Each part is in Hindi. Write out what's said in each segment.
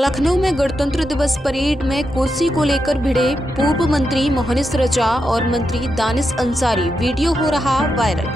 लखनऊ में गणतंत्र दिवस परेड में कुर्सी को लेकर भिड़े पूर्व मंत्री मोहनिस रजा और मंत्री दानिश अंसारी। वीडियो हो रहा वायरल।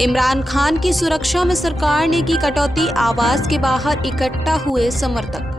इमरान खान की सुरक्षा में सरकार ने की कटौती आवास के बाहर इकट्ठा हुए समर्थक।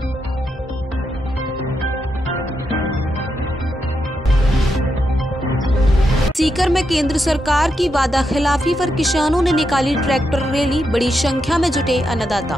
सीकर में केंद्र सरकार की वादा खिलाफी पर किसानों ने निकाली ट्रैक्टर रैली, बड़ी संख्या में जुटे अन्नदाता।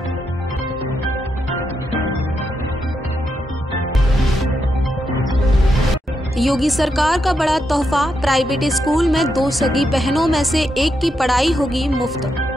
योगी सरकार का बड़ा तोहफा, प्राइवेट स्कूल में दो सगी बहनों में से एक की पढ़ाई होगी मुफ़्त।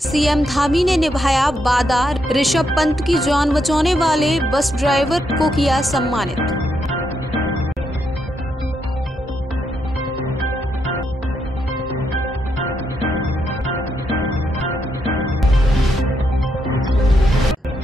सीएम धामी ने निभाया वादा ऋषभ पंत की जान बचाने वाले बस ड्राइवर को किया सम्मानित।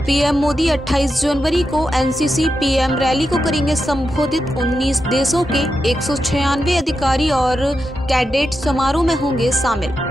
पीएम मोदी 28 जनवरी को एनसीसी पीएम रैली को करेंगे संबोधित। 19 देशों के एक सौ छियानवे अधिकारी और कैडेट समारोह में होंगे शामिल।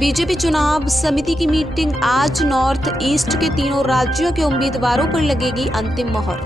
बीजेपी चुनाव समिति की मीटिंग आज नॉर्थ ईस्ट के तीनों राज्यों के उम्मीदवारों पर लगेगी अंतिम मोहर।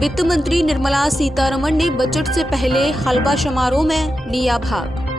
वित्त मंत्री निर्मला सीतारमण ने बजट से पहले हलवा समारोह में लिया भाग।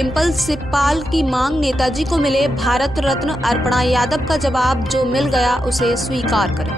डिम्पल सिपाल की मांग नेताजी को मिले भारत रत्न अर्पणा यादव का जवाब, जो मिल गया उसे स्वीकार करें।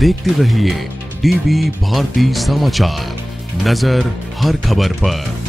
देखते रहिए डीबी भारती समाचार, नज़र हर खबर पर।